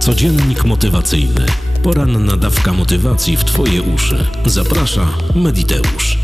Codziennik motywacyjny. Poranna dawka motywacji w Twoje uszy. Zaprasza Mediteusz.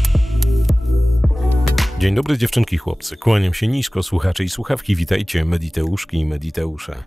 Dzień dobry dziewczynki chłopcy. Kłaniam się nisko, słuchacze i słuchawki. Witajcie, Mediteuszki i Mediteusze.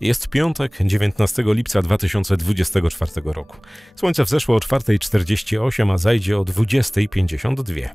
Jest piątek, 19 lipca 2024 roku. Słońce wzeszło o 4.48, a zajdzie o 20.52.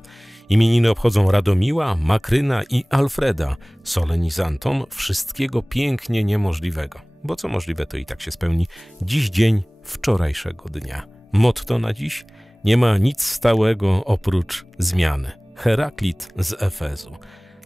Imieniny obchodzą Radomiła, Makryna i Alfreda, solenizantom wszystkiego pięknie niemożliwego. Bo co możliwe, to i tak się spełni. Dziś dzień wczorajszego dnia. Motto na dziś? Nie ma nic stałego oprócz zmiany. Heraklit z Efezu.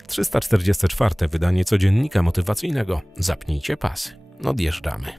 344. wydanie codziennika motywacyjnego. Zapnijcie pasy. Odjeżdżamy.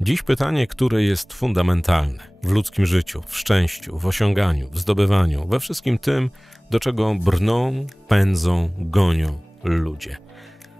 Dziś pytanie, które jest fundamentalne w ludzkim życiu, w szczęściu, w osiąganiu, w zdobywaniu, we wszystkim tym, do czego brną, pędzą, gonią ludzie.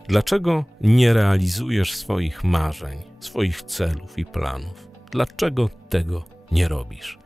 Dlaczego nie realizujesz swoich marzeń, swoich celów i planów? Dlaczego tego nie robisz?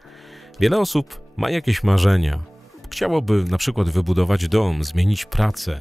Wiele osób ma jakieś marzenia. Chciałoby na przykład wybudować dom, zmienić pracę,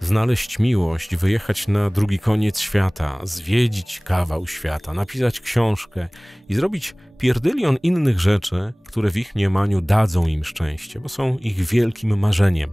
znaleźć miłość, wyjechać na drugi koniec świata, zwiedzić kawał świata, napisać książkę i zrobić pierdylion innych rzeczy, które w ich mniemaniu dadzą im szczęście, bo są ich wielkim marzeniem.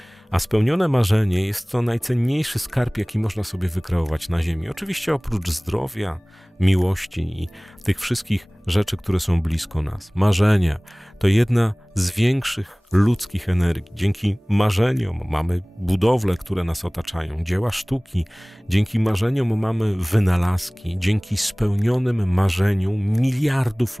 A spełnione marzenie jest to najcenniejszy skarb, jaki można sobie wykreować na Ziemi. Oczywiście oprócz zdrowia, miłości i tych wszystkich rzeczy, które są blisko nas. Marzenia to jedna z większych ludzkich energii. Dzięki marzeniom mamy budowle, które nas otaczają, dzieła sztuki. Dzięki marzeniom mamy wynalazki. Dzięki spełnionym marzeniom miliardów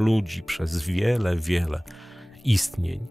ludzi przez wiele, wiele istnień.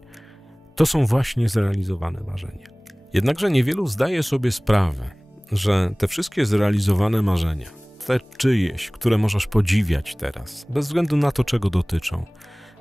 To są właśnie zrealizowane marzenia. Jednakże niewielu zdaje sobie sprawę, że te wszystkie zrealizowane marzenia, te czyjeś, które możesz podziwiać teraz, bez względu na to, czego dotyczą,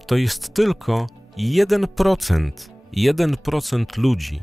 to jest tylko 1%, 1% ludzi,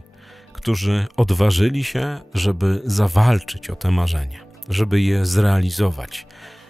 którzy odważyli się, żeby zawalczyć o te marzenia, żeby je zrealizować,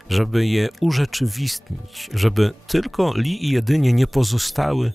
żeby je urzeczywistnić, żeby tylko li i jedynie nie pozostały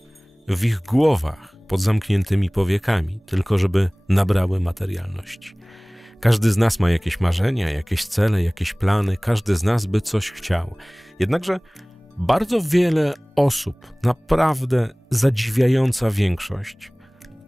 w ich głowach pod zamkniętymi powiekami, tylko żeby nabrały materialności. Każdy z nas ma jakieś marzenia, jakieś cele, jakieś plany, każdy z nas by coś chciał. Jednakże bardzo wiele osób, naprawdę zadziwiająca większość,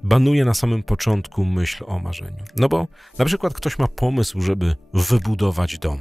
banuje na samym początku myśl o marzeniu. No bo na przykład ktoś ma pomysł, żeby wybudować dom.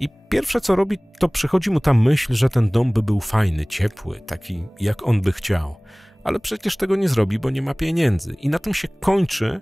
I pierwsze co robi, to przychodzi mu ta myśl, że ten dom by był fajny, ciepły, taki jak on by chciał. Ale przecież tego nie zrobi, bo nie ma pieniędzy. I na tym się kończy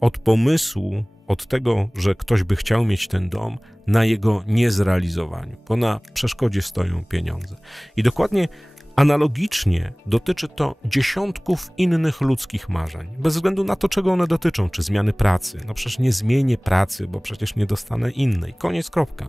od pomysłu od tego, że ktoś by chciał mieć ten dom, na jego niezrealizowaniu, bo na przeszkodzie stoją pieniądze. I dokładnie analogicznie dotyczy to dziesiątków innych ludzkich marzeń, bez względu na to, czego one dotyczą, czy zmiany pracy. No przecież nie zmienię pracy, bo przecież nie dostanę innej. Koniec, kropka.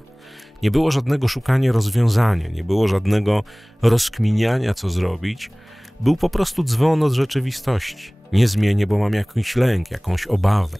Nie było żadnego szukania rozwiązania, nie było żadnego rozkminiania, co zrobić. Był po prostu dzwon od rzeczywistości. Nie zmienię, bo mam jakiś lęk, jakąś obawę.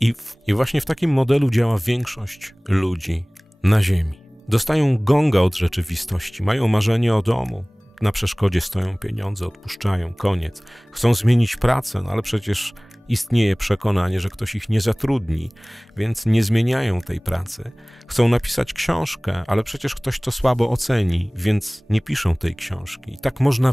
I, w, I właśnie w takim modelu działa większość ludzi na Ziemi. Dostają gonga od rzeczywistości, mają marzenie o domu, na przeszkodzie stoją pieniądze, odpuszczają, koniec. Chcą zmienić pracę, no ale przecież istnieje przekonanie, że ktoś ich nie zatrudni, więc nie zmieniają tej pracy. Chcą napisać książkę, ale przecież ktoś to słabo oceni, więc nie piszą tej książki. I tak można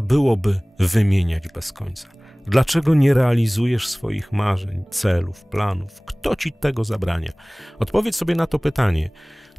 byłoby wymieniać bez końca. Dlaczego nie realizujesz swoich marzeń, celów, planów? Kto ci tego zabrania? Odpowiedz sobie na to pytanie.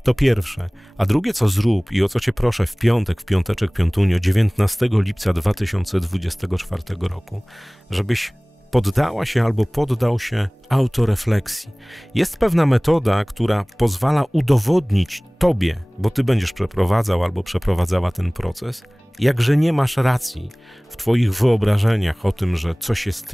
To pierwsze. A drugie, co zrób i o co cię proszę w piątek, w piąteczek, piątunio, 19 lipca 2024 roku, żebyś poddała się albo poddał się autorefleksji. Jest pewna metoda, która pozwala udowodnić tobie, bo ty będziesz przeprowadzał albo przeprowadzała ten proces, jakże nie masz racji w Twoich wyobrażeniach o tym, że coś jest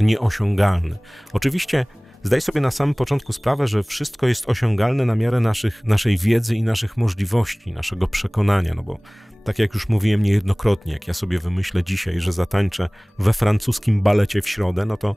nieosiągalne. Oczywiście zdaj sobie na samym początku sprawę, że wszystko jest osiągalne na miarę naszych, naszej wiedzy i naszych możliwości, naszego przekonania, no bo tak jak już mówiłem niejednokrotnie, jak ja sobie wymyślę dzisiaj, że zatańczę we francuskim balecie w środę, no to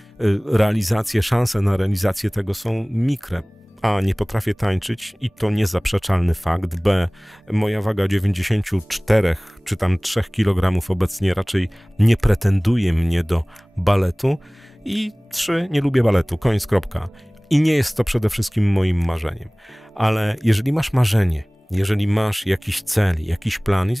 y, realizacje, szanse na realizację tego są mikre. A. Nie potrafię tańczyć i to niezaprzeczalny fakt. B. Moja waga 94 czy tam 3 kg obecnie raczej nie pretenduje mnie do baletu. I 3. Nie lubię baletu. Koniec, kropka. I nie jest to przede wszystkim moim marzeniem. Ale jeżeli masz marzenie, jeżeli masz jakiś cel, jakiś plan i z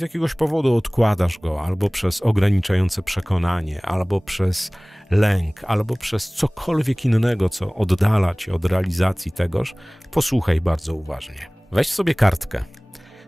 jakiegoś powodu odkładasz go, albo przez ograniczające przekonanie, albo przez lęk, albo przez cokolwiek innego, co oddala cię od realizacji tegoż, posłuchaj bardzo uważnie. Weź sobie kartkę,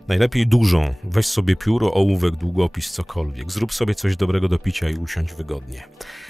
Najlepiej dużą. Weź sobie pióro, ołówek, długopis, cokolwiek. Zrób sobie coś dobrego do picia i usiądź wygodnie.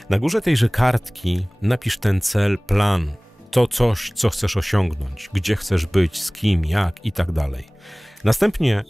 Na górze tejże kartki napisz ten cel, plan, to coś, co chcesz osiągnąć, gdzie chcesz być, z kim, jak i tak dalej. Następnie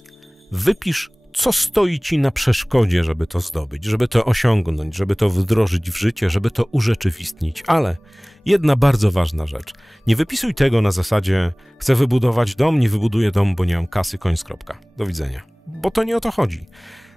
wypisz, co stoi ci na przeszkodzie, żeby to zdobyć, żeby to osiągnąć, żeby to wdrożyć w życie, żeby to urzeczywistnić. Ale jedna bardzo ważna rzecz. Nie wypisuj tego na zasadzie chcę wybudować dom, nie wybuduję domu, bo nie mam kasy, koniec kropka. Do widzenia. Bo to nie o to chodzi.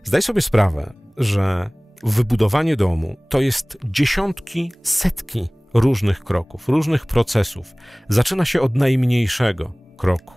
Zdaj sobie sprawę, że wybudowanie domu to jest dziesiątki, setki różnych kroków, różnych procesów. Zaczyna się od najmniejszego kroku.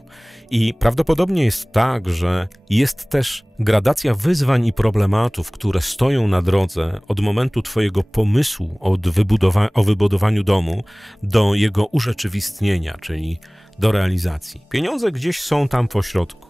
I prawdopodobnie jest tak, że jest też gradacja wyzwań i problematów, które stoją na drodze od momentu Twojego pomysłu od wybudowa- o wybudowaniu domu do jego urzeczywistnienia, czyli do realizacji. Pieniądze gdzieś są tam po środku.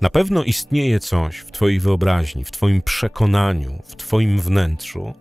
Na pewno istnieje coś w Twojej wyobraźni, w Twoim przekonaniu, w Twoim wnętrzu,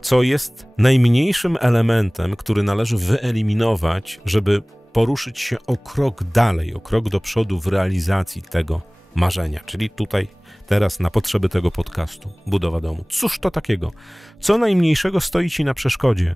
co jest najmniejszym elementem, który należy wyeliminować, żeby poruszyć się o krok dalej, o krok do przodu w realizacji tego marzenia, czyli tutaj, teraz na potrzeby tego podcastu, budowa domu. Cóż to takiego? Co najmniejszego stoi ci na przeszkodzie,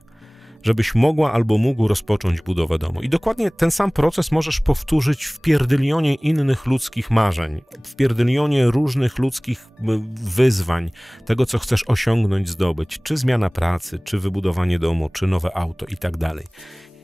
żebyś mogła albo mógł rozpocząć budowę domu. I dokładnie ten sam proces możesz powtórzyć w pierdylionie innych ludzkich marzeń, w pierdylionie różnych ludzkich wyzwań, tego, co chcesz osiągnąć, zdobyć, czy zmiana pracy, czy wybudowanie domu, czy nowe auto i tak dalej.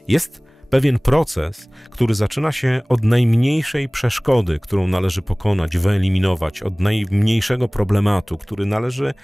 Jest pewien proces, który zaczyna się od najmniejszej przeszkody, którą należy pokonać, wyeliminować, od najmniejszego problematu, który należy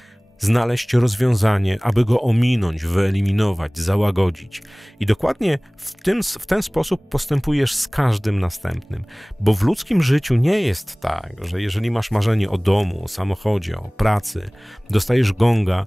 znaleźć rozwiązanie, aby go ominąć, wyeliminować, załagodzić. I dokładnie w, tym, w ten sposób postępujesz z każdym następnym, bo w ludzkim życiu nie jest tak, że jeżeli masz marzenie o domu, o samochodzie, o pracy, dostajesz gonga,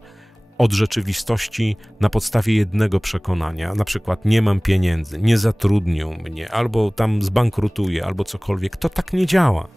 od rzeczywistości na podstawie jednego przekonania, na przykład nie mam pieniędzy, nie zatrudnią mnie, albo tam zbankrutuję, albo cokolwiek, to tak nie działa.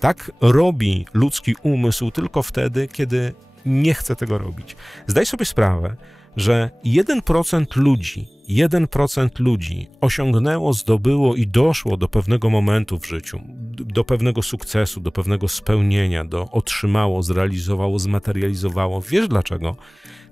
Tak robi ludzki umysł tylko wtedy, kiedy nie chce tego robić. Zdaj sobie sprawę, że 1% ludzi, 1% ludzi osiągnęło, zdobyło i doszło do pewnego momentu w życiu, do pewnego sukcesu, do pewnego spełnienia, do otrzymało, zrealizowało, zmaterializowało. Wiesz dlaczego?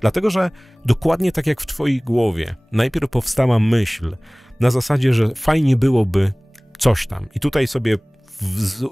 Dlatego, że dokładnie tak jak w Twojej głowie, najpierw powstała myśl na zasadzie, że fajnie byłoby coś tam. I tutaj sobie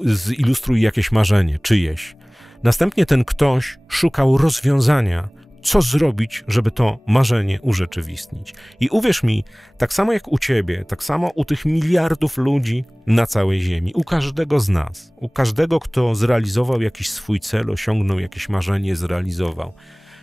zilustruj jakieś marzenie, czyjeś. Następnie ten ktoś szukał rozwiązania, co zrobić, żeby to marzenie urzeczywistnić. I uwierz mi, tak samo jak u ciebie, tak samo u tych miliardów ludzi na całej Ziemi, u każdego z nas, u każdego, kto zrealizował jakiś swój cel, osiągnął jakieś marzenie, zrealizował,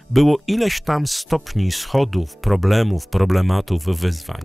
było ileś tam stopni schodów, problemów, problematów, wyzwań.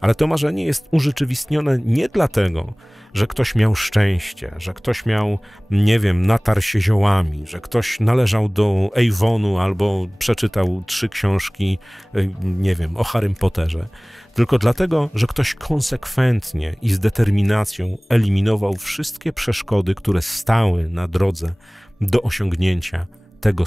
Ale to marzenie jest urzeczywistnione nie dlatego, że ktoś miał szczęście, że ktoś miał, nie wiem, natarł się ziołami, że ktoś należał do Avonu albo przeczytał trzy książki, y, nie wiem, o Harrym Potterze, tylko dlatego, że ktoś konsekwentnie i z determinacją eliminował wszystkie przeszkody, które stały na drodze do osiągnięcia tego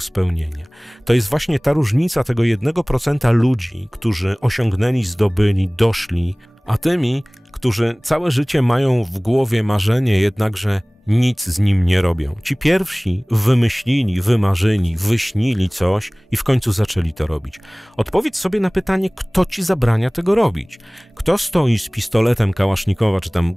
spełnienia. To jest właśnie ta różnica tego jednego procenta ludzi, którzy osiągnęli, zdobyli, doszli, a tymi, którzy całe życie mają w głowie marzenie, jednakże nic z nim nie robią. Ci pierwsi wymyślili, wymarzyli, wyśnili coś i w końcu zaczęli to robić. Odpowiedz sobie na pytanie, kto ci zabrania tego robić. Kto stoi z pistoletem kałasznikowa, czy tam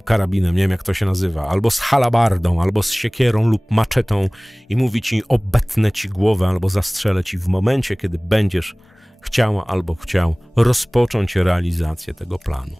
karabinem, nie wiem jak to się nazywa, albo z halabardą, albo z siekierą lub maczetą i mówi ci, obetnę ci głowę, albo zastrzelę ci w momencie, kiedy będziesz chciała albo chciał rozpocząć realizację tego planu.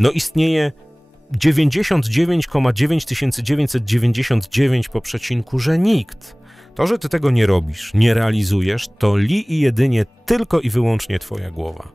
No istnieje 99,9999 po przecinku, że nikt. To, że ty tego nie robisz, nie realizujesz, to li i jedynie tylko i wyłącznie twoja głowa.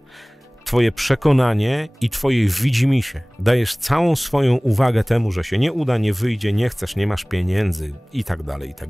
Twoje przekonanie i twoje widzimisię. Dajesz całą swoją uwagę temu, że się nie uda, nie wyjdzie, nie chcesz, nie masz pieniędzy i tak dalej, i tak.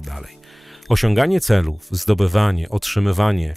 Osiąganie celów, zdobywanie, otrzymywanie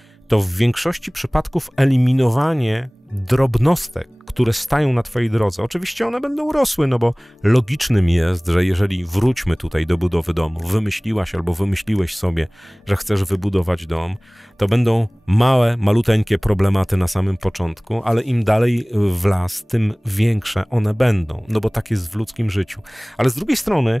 to w większości przypadków eliminowanie drobnostek, które stają na Twojej drodze. Oczywiście one będą rosły, no bo logicznym jest, że jeżeli wróćmy tutaj do budowy domu, wymyśliłaś albo wymyśliłeś sobie, że chcesz wybudować dom, to będą małe, maluteńkie problematy na samym początku, ale im dalej w las, tym większe one będą, no bo tak jest w ludzkim życiu. Ale z drugiej strony,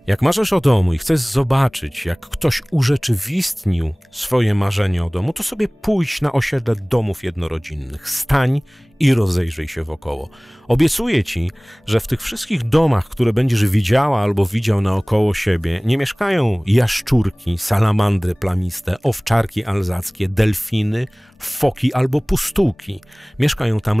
jak marzysz o domu i chcesz zobaczyć, jak ktoś urzeczywistnił swoje marzenie o domu, to sobie pójdź na osiedle domów jednorodzinnych, stań i rozejrzyj się wokoło. Obiecuję ci, że w tych wszystkich domach, które będziesz widziała albo widział naokoło siebie, nie mieszkają jaszczurki, salamandry plamiste, owczarki alzackie, delfiny, foki albo pustułki. Mieszkają tam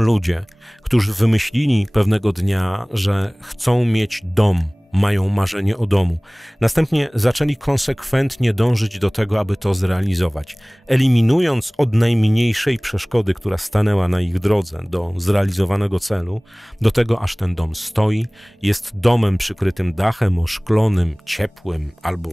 ludzie, którzy wymyślili pewnego dnia, że chcą mieć dom mają marzenie o domu. Następnie zaczęli konsekwentnie dążyć do tego, aby to zrealizować, eliminując od najmniejszej przeszkody, która stanęła na ich drodze do zrealizowanego celu, do tego aż ten dom stoi, jest domem przykrytym dachem oszklonym, ciepłym albo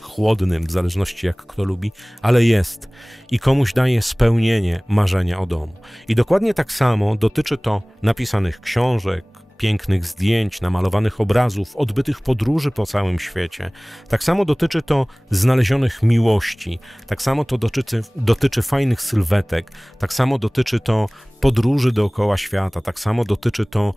chłodnym, w zależności jak kto lubi, ale jest i komuś daje spełnienie marzenia o domu. I dokładnie tak samo dotyczy to napisanych książek, pięknych zdjęć, namalowanych obrazów, odbytych podróży po całym świecie. Tak samo dotyczy to znalezionych miłości, tak samo to dotyczy, dotyczy fajnych sylwetek, tak samo dotyczy to podróży dookoła świata, tak samo dotyczy to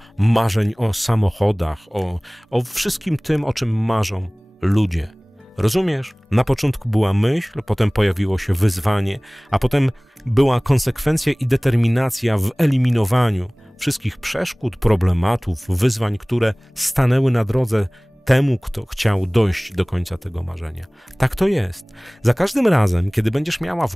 marzeń o samochodach, o, o wszystkim tym, o czym marzą ludzie. Rozumiesz? Na początku była myśl, potem pojawiło się wyzwanie, a potem była konsekwencja i determinacja w eliminowaniu wszystkich przeszkód, problematów, wyzwań, które stanęły na drodze temu, kto chciał dojść do końca tego marzenia. Tak to jest. Za każdym razem, kiedy będziesz miała w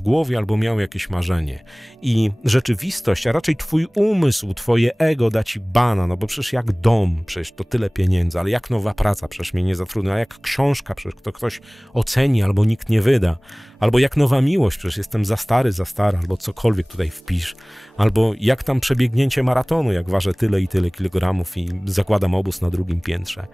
głowie albo miał jakieś marzenie i rzeczywistość, a raczej twój umysł, twoje ego da ci bana, no bo przecież jak dom, przecież to tyle pieniędzy, ale jak nowa praca, przecież mnie nie zatrudnia, jak książka, przecież to ktoś oceni albo nikt nie wyda, albo jak nowa miłość, przecież jestem za stary, za stary, albo cokolwiek tutaj wpisz, albo jak tam przebiegnięcie maratonu, jak ważę tyle i tyle kilogramów i zakładam obóz na drugim piętrze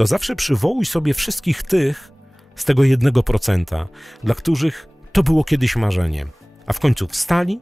to zawsze przywołuj sobie wszystkich tych z tego jednego procenta, dla których to było kiedyś marzeniem, a w końcu wstali,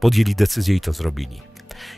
podjęli decyzję i to zrobili.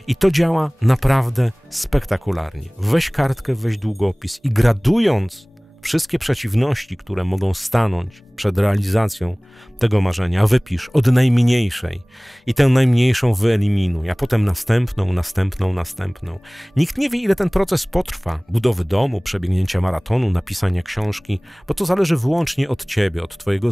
I to działa naprawdę spektakularnie. Weź kartkę, weź długopis i gradując wszystkie przeciwności, które mogą stanąć przed realizacją tego marzenia, wypisz od najmniejszej i tę najmniejszą wyeliminuj, a potem następną, następną, następną. Nikt nie wie, ile ten proces potrwa budowy domu, przebiegnięcia maratonu, napisania książki, bo to zależy wyłącznie od ciebie, od twojego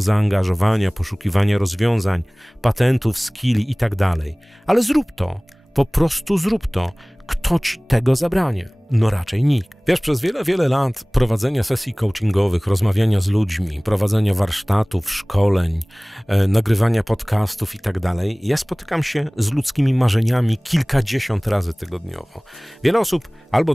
zaangażowania, poszukiwania rozwiązań, patentów, skilli itd. Tak Ale zrób to, po prostu zrób to. Kto ci tego zabranie? No raczej nikt. Wiesz, przez wiele, wiele lat prowadzenia sesji coachingowych, rozmawiania z ludźmi, prowadzenia warsztatów, szkoleń, e, nagrywania podcastów i tak dalej, ja spotykam się z ludzkimi marzeniami kilkadziesiąt razy tygodniowo. Wiele osób albo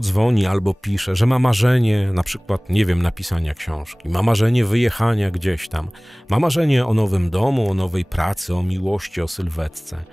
dzwoni, albo pisze, że ma marzenie, na przykład, nie wiem, napisania książki, ma marzenie wyjechania gdzieś tam, ma marzenie o nowym domu, o nowej pracy, o miłości, o sylwetce.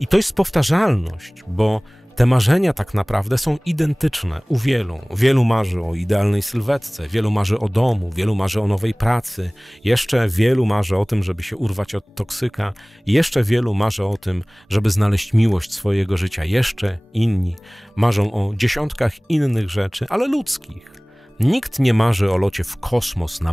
I to jest powtarzalność, bo te marzenia tak naprawdę są identyczne u wielu. Wielu marzy o idealnej sylwetce, wielu marzy o domu, wielu marzy o nowej pracy, jeszcze wielu marzy o tym, żeby się urwać od toksyka, jeszcze wielu marzy o tym, żeby znaleźć miłość swojego życia, jeszcze inni marzą o dziesiątkach innych rzeczy, ale ludzkich. Nikt nie marzy o locie w kosmos na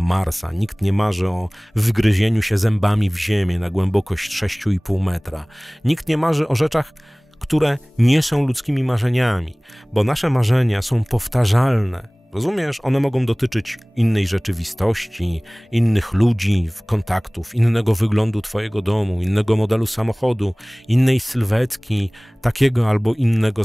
Marsa, nikt nie marzy o wgryzieniu się zębami w ziemię na głębokość 6,5 metra, nikt nie marzy o rzeczach, które nie są ludzkimi marzeniami, bo nasze marzenia są powtarzalne. Rozumiesz, one mogą dotyczyć innej rzeczywistości, innych ludzi, kontaktów, innego wyglądu Twojego domu, innego modelu samochodu, innej sylwetki, takiego albo innego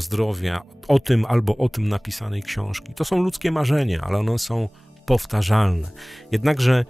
zdrowia, o tym albo o tym napisanej książki. To są ludzkie marzenia, ale one są powtarzalne. Jednakże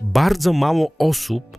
bardzo mało osób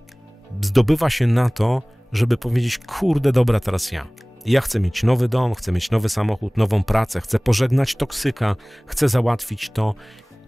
zdobywa się na to, żeby powiedzieć: Kurde, dobra, teraz ja. Ja chcę mieć nowy dom, chcę mieć nowy samochód, nową pracę, chcę pożegnać toksyka, chcę załatwić to.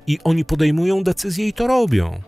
I oni podejmują decyzje i to robią.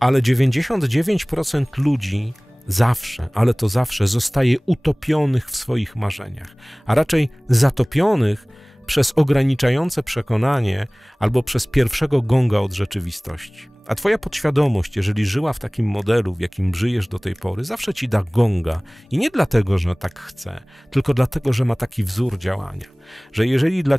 Ale 99% ludzi zawsze, ale to zawsze zostaje utopionych w swoich marzeniach, a raczej zatopionych przez ograniczające przekonanie albo przez pierwszego gonga od rzeczywistości. A twoja podświadomość, jeżeli żyła w takim modelu, w jakim żyjesz do tej pory, zawsze ci da gonga. I nie dlatego, że tak chce, tylko dlatego, że ma taki wzór działania. Że jeżeli dla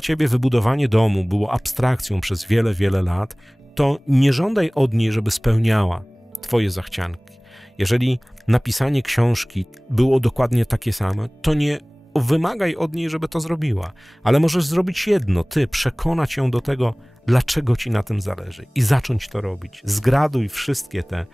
ciebie wybudowanie domu było abstrakcją przez wiele, wiele lat, to nie żądaj od niej, żeby spełniała twoje zachcianki. Jeżeli napisanie książki było dokładnie takie same, to nie wymagaj od niej, żeby to zrobiła. Ale możesz zrobić jedno, ty, przekonać ją do tego, dlaczego ci na tym zależy i zacząć to robić. Zgraduj wszystkie te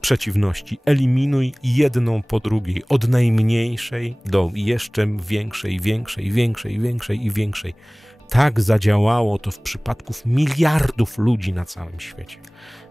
przeciwności, eliminuj jedną po drugiej, od najmniejszej do jeszcze większej, większej, większej, większej i większej. Tak zadziałało to w przypadku miliardów ludzi na całym świecie.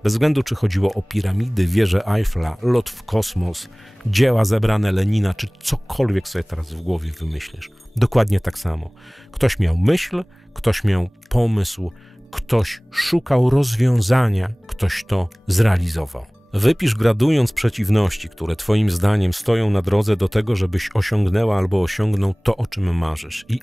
Bez względu, czy chodziło o piramidy, wieże Eiffla, lot w kosmos, dzieła zebrane Lenina, czy cokolwiek sobie teraz w głowie wymyślisz. Dokładnie tak samo. Ktoś miał myśl, ktoś miał pomysł, ktoś szukał rozwiązania, ktoś to zrealizował. Wypisz gradując przeciwności, które Twoim zdaniem stoją na drodze do tego, żebyś osiągnęła albo osiągnął to, o czym marzysz, i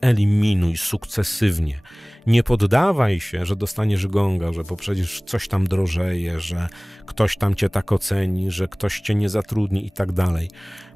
eliminuj sukcesywnie. Nie poddawaj się, że dostaniesz gonga, że bo przecież coś tam drożeje, że ktoś tam cię tak oceni, że ktoś cię nie zatrudni i tak dalej.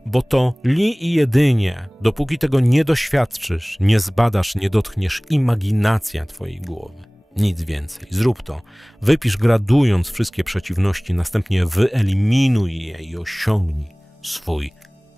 Bo to li i jedynie, dopóki tego nie doświadczysz, nie zbadasz, nie dotkniesz, imaginacja Twojej głowy. Nic więcej. Zrób to. Wypisz gradując wszystkie przeciwności, następnie wyeliminuj je i osiągnij swój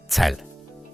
cel.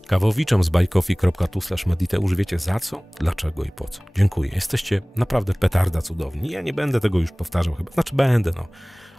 Kawowiczom z bajkofi.tu mediteusz wiecie za co, dlaczego i po co. Dziękuję. Jesteście naprawdę petarda cudowni. Ja nie będę tego już powtarzał chyba. Znaczy będę, no.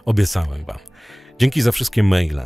Obiecałem wam. Dzięki za wszystkie maile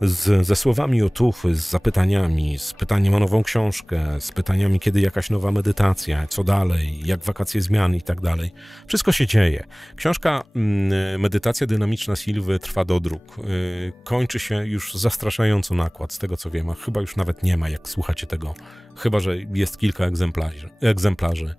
z, ze słowami otuchy, z zapytaniami, z pytaniem o nową książkę, z pytaniami, kiedy jakaś nowa medytacja, co dalej, jak wakacje zmian i tak dalej. Wszystko się dzieje. Książka mm, Medytacja dynamiczna Silwy trwa do druk. Y, kończy się już zastraszająco nakład, z tego co wiem, a chyba już nawet nie ma, jak słuchacie tego, chyba że jest kilka egzemplarzy. egzemplarzy.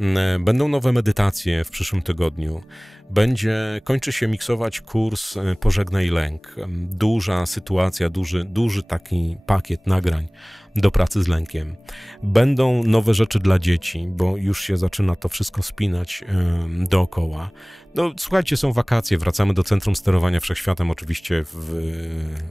Mm, będą nowe medytacje w przyszłym tygodniu będzie, kończy się miksować kurs e, Pożegnaj Lęk. Duża sytuacja, duży, duży taki pakiet nagrań do pracy z lękiem. Będą nowe rzeczy dla dzieci, bo już się zaczyna to wszystko spinać dookoła. No, słuchajcie, są wakacje, wracamy do Centrum Sterowania Wszechświatem oczywiście w,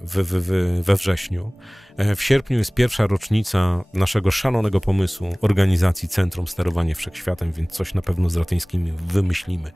w, w, we wrześniu. E, w sierpniu jest pierwsza rocznica naszego szalonego pomysłu organizacji Centrum Sterowania Wszechświatem, więc coś na pewno z Ratyńskimi wymyślimy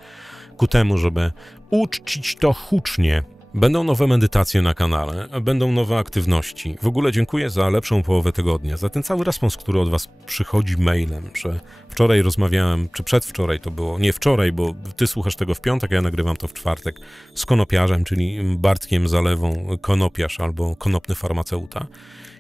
ku temu, żeby uczcić to hucznie. Będą nowe medytacje na kanale, będą nowe aktywności. W ogóle dziękuję za lepszą połowę tygodnia, za ten cały respons, który od Was przychodzi mailem, że wczoraj rozmawiałem, czy przedwczoraj to było, nie wczoraj, bo Ty słuchasz tego w piątek, a ja nagrywam to w czwartek, z konopiarzem, czyli Bartkiem Zalewą, konopiarz albo konopny farmaceuta.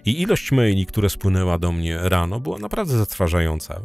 I ilość maili, które spłynęła do mnie rano, była naprawdę zatrważająca.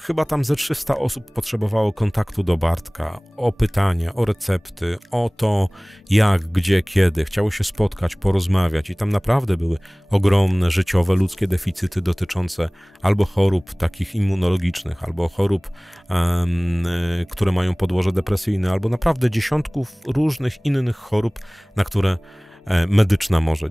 Chyba tam ze 300 osób potrzebowało kontaktu do Bartka, o pytania, o recepty, o to, jak, gdzie, kiedy. Chciało się spotkać, porozmawiać, i tam naprawdę były ogromne życiowe, ludzkie deficyty dotyczące albo chorób takich immunologicznych, albo chorób, um, które mają podłoże depresyjne, albo naprawdę dziesiątków różnych innych chorób, na które e, medyczna może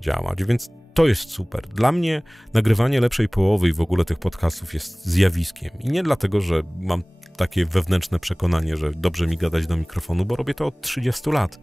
działać. Więc to jest super. Dla mnie nagrywanie lepszej połowy i w ogóle tych podcastów jest zjawiskiem. I nie dlatego, że mam takie wewnętrzne przekonanie, że dobrze mi gadać do mikrofonu, bo robię to od 30 lat.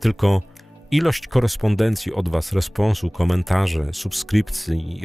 Tylko ilość korespondencji od Was, responsu, komentarzy, subskrypcji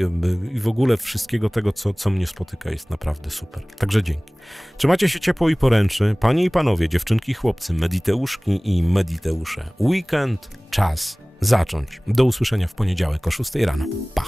i w ogóle wszystkiego tego, co, co mnie spotyka, jest naprawdę super. Także dzięki. Trzymajcie się ciepło i poręczy. Panie i panowie, dziewczynki, chłopcy, mediteuszki i mediteusze. Weekend, czas zacząć. Do usłyszenia w poniedziałek o 6 rano. Pa!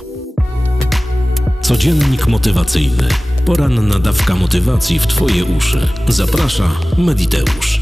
Codziennik motywacyjny. Poranna dawka motywacji w Twoje uszy. Zaprasza Mediteusz.